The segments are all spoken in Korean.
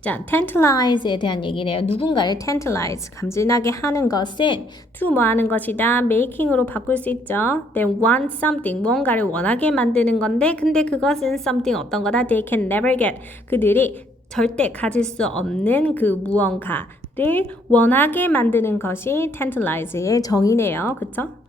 자, tantalize에 대한 얘기네요. 누군가를 tantalize, 감질나게 하는 것은 to 뭐 하는 것이다. making으로 바꿀 수 있죠. Then want something, 무언가를 원하게 만드는 건데, 근데 그것은 something 어떤 거다. They can never get. 그들이 절대 가질 수 없는 그 무언가를 원하게 만드는 것이 tantalize의 정의네요. 그쵸?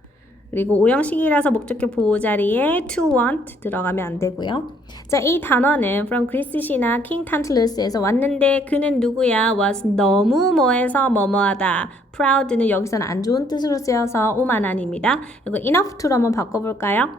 그리고 오형식이라서 목적격 보호 자리에 to want 들어가면 안 되고요. 자, 이 단어는 from 그리스시나 king Tantalus에서 왔는데 그는 누구야? was 너무 뭐해서 뭐뭐하다. proud는 여기서는 안 좋은 뜻으로 쓰여서 오만한입니다. 이거 enough to로 한번 바꿔볼까요?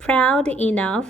proud enough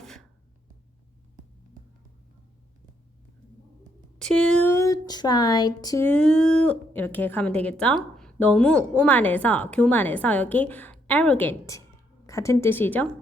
to try to 이렇게 가면 되겠죠? 너무 오만해서 교만해서 여기 arrogant 같은 뜻이죠?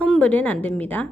humble은 안 됩니다.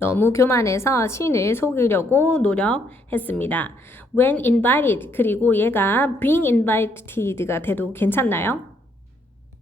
너무 교만해서 신을 속이려고 노력했습니다. When invited 그리고 얘가 being invited가 돼도 괜찮나요?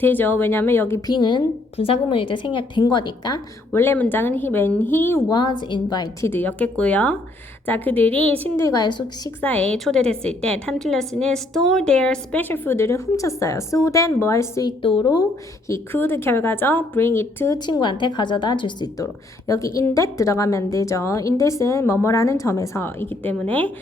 되죠. 왜냐면 여기 being은 분사구문이 이제 생략된 거니까 원래 문장은 he, when he was invited 였겠고요. 자, 그들이 신들과의 식- 식사에 초대됐을 때 탄툴러스는 store their special food를 훔쳤어요. So then 뭐할 수 있도록 he could 결과죠. bring it 친구한테 가져다 줄 수 있도록 여기 in that 들어가면 안 되죠. in that은 뭐뭐라는 점에서이기 때문에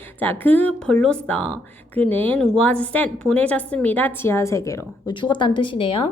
자, 그 벌로써 그는 was sent 보내졌습니다. 지하 세계로 죽었다는 뜻이네요.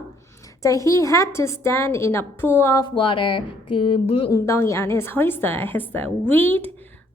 자, he had to stand in a pool of water. 그 물 웅덩이 안에 서 있어야 했어요. with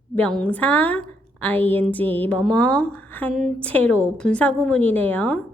명사 ing 뭐뭐 한 채로 분사구문이네요.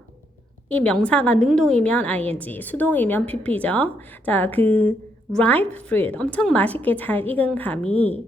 이 명사가 능동이면 ing, 수동이면 pp죠. 자, 그 ripe fruit 엄청 맛있게 잘 익은 감이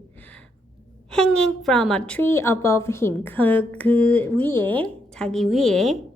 hanging from a tree above him 그, 그 위에 자기 위에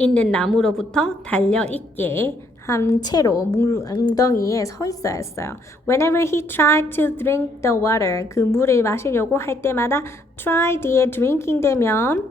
있는 나무로부터 달려 있게 한 채로 물 엉덩이에 서 있어야 했어요. Whenever he tried to drink the water, 그 물을 마시려고 할 때마다 try 뒤에 drinking 되면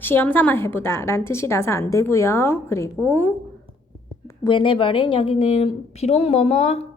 시험 삼아 해보다 라는 뜻이라서 안 되고요. 그리고 whenever는 여기는 비록 뭐뭐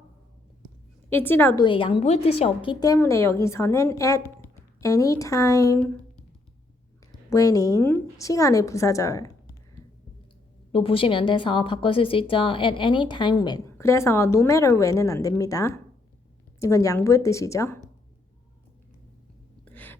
일지라도의 양보의 뜻이 없기 때문에 여기서는 at any time when인 시간의 부사절 로 보시면 돼서 바꿔 쓸 수 있죠. at any time when. 그래서 no matter when은 안 됩니다. 이건 양보의 뜻이죠.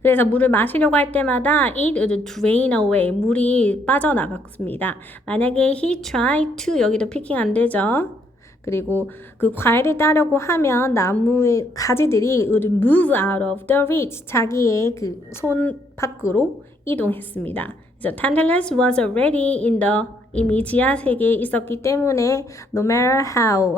그래서 물을 마시려고 할 때마다 it would drain away. 물이 빠져나갔습니다. 만약에 he tried to 여기도 피킹 안 되죠. 그리고 그 과일을 따려고 하면 나무의 가지들이 would move out of the reach. 자기의 그 손 밖으로 이동했습니다. 그래서 Tantalus was already in the 이미 지하 세계에 있었기 때문에 no matter how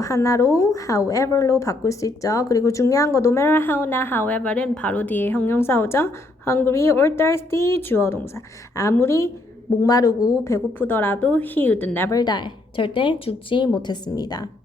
하나로 however로 바꿀 수 있죠. 그리고 중요한 거 no matter how나 however은 바로 뒤에 형용사 오죠. hungry or thirsty 주어 동사. 아무리 목마르고 배고프더라도 he would never die. 절대 죽지 못했습니다.